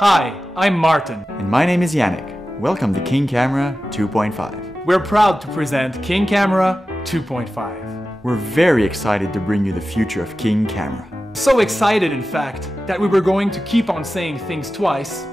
Hi, I'm Martin. And my name is Yanik. Welcome to King Camera 2.5. We're proud to present King Camera 2.5. We're very excited to bring you the future of King Camera. So excited, in fact, that we were going to keep on saying things twice.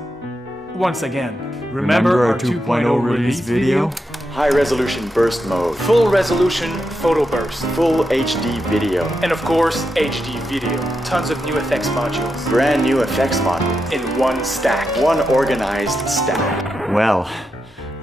Once again. Remember, our 2.0 release video? High resolution burst mode, Full resolution photo burst. full HD video, And of course, HD video. Tons of new effects modules. brand new effects modules, In one stack. one organized stack. Well,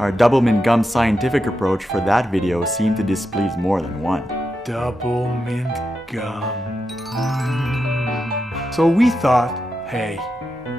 our Doublemint Gum scientific approach for that video seemed to displease more than one. Double mint gum. Mm. So we thought, hey,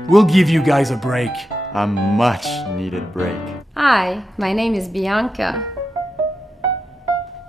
we'll give you guys a break. A much needed break. Hi, my name is Bianca.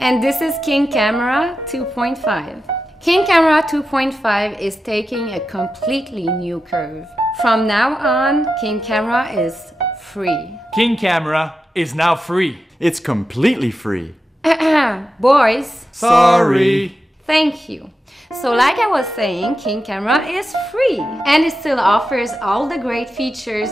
And this is King Camera 2.5. King Camera 2.5 is taking a completely new curve. From now on, King Camera is free. King Camera is now free. It's completely free. Boys, Sorry. thank you. So, like I was saying, King Camera is free and it still offers all the great features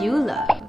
you love.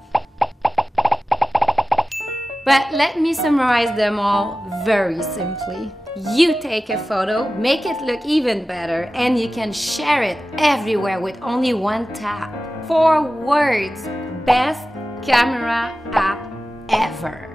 But let me summarize them all very simply. You take a photo, make it look even better, and you can share it everywhere with only one tap. Four words best camera app ever.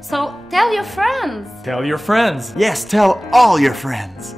So tell your friends. Tell your friends. Yes, tell all your friends.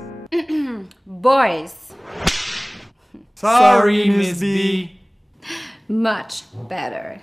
Boys, Sorry, Miss B. much better.